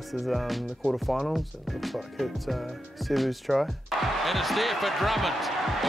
This is um, the quarterfinals. It looks like it's uh, Sevu's try. And it's there for Drummond.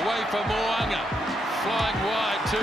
Away for Mo'unga. Flying wide to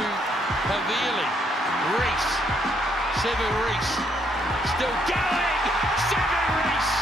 Havili. Reece. Sevu Reece. Still going. Sevu Reece.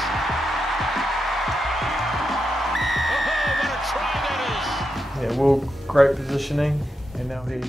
Oh, what a try that is. Yeah, well, great positioning, and now he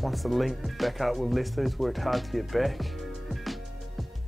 wants to link back up with Leicester. He's worked hard to get back.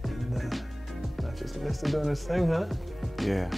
And uh, that's just Leicester doing his thing, huh? Yeah,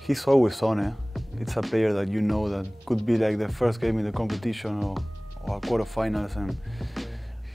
he's always on it. It's a player that you know that could be like the first game in the competition or, or quarterfinals, and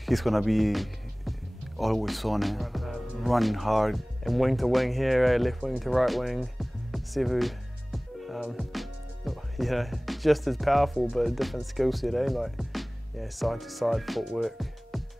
he's gonna be always on it, running hard. And wing to wing here, eh? left wing to right wing. Sevu, um, you know, just as powerful but a different skill set, eh? Like, yeah, side to side footwork,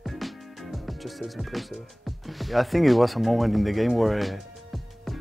um, just as impressive. I think it was a moment in the game where uh,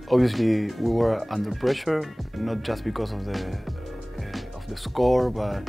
obviously we were under pressure, not just because of the uh, of the score, but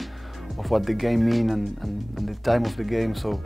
of what the game mean and, and, and the time of the game. So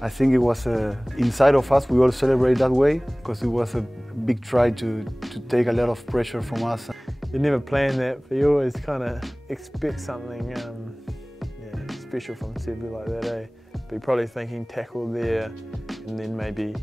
I think it was uh, inside of us. We all celebrate that way because it was a big try to to take a lot of pressure from us. You never plan that, but you always kind of expect something um, yeah, special from Sevu like that, eh? But you're probably thinking tackle there, and then maybe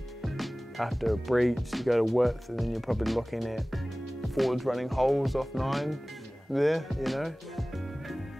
after a breach you go to width, and then you're probably looking at forwards running holes off nine there, you know.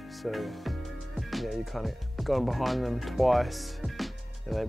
So yeah, you kind of gone behind them twice, and they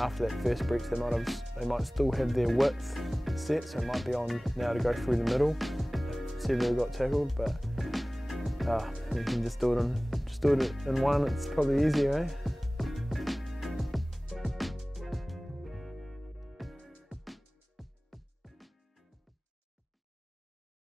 after that first breach they might have they might still have their width set, so it might be on now to go through the middle. Sevu got tackled, but uh, you can just do it in just do it in one. It's probably easier, eh?